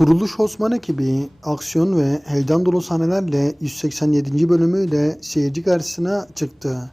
Kuruluş Osman ekibi aksiyon ve heyecan dolu sahnelerle 187. bölümüyle seyirci karşısına çıktı.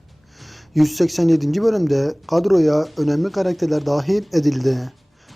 187. bölümde kadroya önemli karakterler dahil edildi.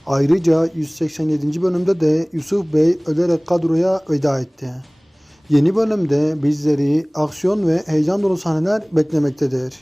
Ayrıca 187. bölümde de Yusuf Bey ölerek kadroya veda etti. Yeni bölümde bizleri aksiyon ve heyecan dolu sahneler beklemektedir.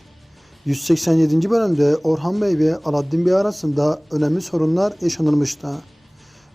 187. bölümde Orhan Bey ve Aladdin Bey arasında önemli sorunlar yaşanılmıştı.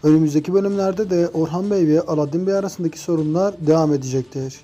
Önümüzdeki bölümlerde de Orhan Bey ve Aladdin Bey arasındaki sorunlar devam edecektir.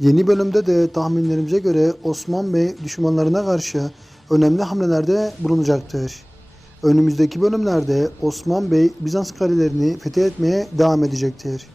Yeni bölümde de tahminlerimize göre Osman Bey düşmanlarına karşı önemli hamlelerde bulunacaktır. Önümüzdeki bölümlerde Osman Bey Bizans kalelerini fethetmeye devam edecektir.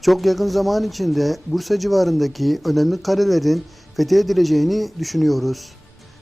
Çok yakın zaman içinde Bursa civarındaki önemli kalelerin fethedileceğini düşünüyoruz.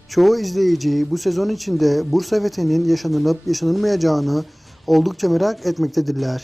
Çoğu izleyici bu sezon içinde Bursa fethinin yaşanılıp yaşanılmayacağını oldukça merak etmektedirler.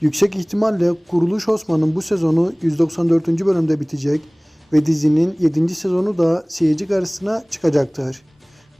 Yüksek ihtimalle Kuruluş Osman'ın bu sezonu 194. bölümde bitecek ve dizinin 7. sezonu da seyirci karşısına çıkacaktır.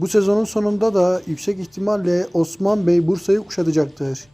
Bu sezonun sonunda da yüksek ihtimalle Osman Bey Bursa'yı kuşatacaktır.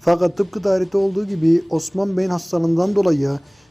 Fakat tıpkı tarihte olduğu gibi Osman Bey'in hastalığından dolayı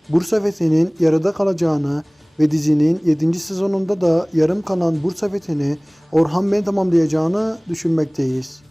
Bursa fethinin yarıda kalacağını ve dizinin 7. sezonunda da yarım kalan Bursa fethini Orhan Bey tamamlayacağını düşünmekteyiz.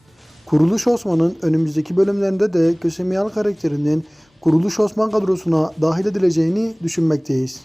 Kuruluş Osman'ın önümüzdeki bölümlerinde de Kösemiyal karakterinin Kuruluş Osman kadrosuna dahil edileceğini düşünmekteyiz.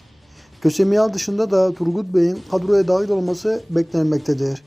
Kösemiyal dışında da Turgut Bey'in kadroya dahil olması beklenmektedir.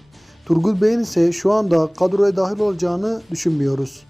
Turgut Bey'in ise şu anda kadroya dahil olacağını düşünmüyoruz.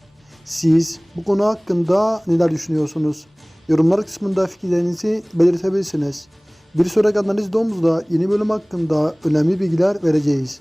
Siz bu konu hakkında neler düşünüyorsunuz? Yorumlar kısmında fikirlerinizi belirtebilirsiniz. Bir sonraki analiz videomuzda yeni bölüm hakkında önemli bilgiler vereceğiz.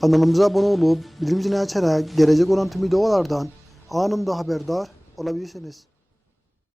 Kanalımıza abone olup bildirim zilini açarak gelecek olan tüm videolardan anında haberdar olabilirsiniz.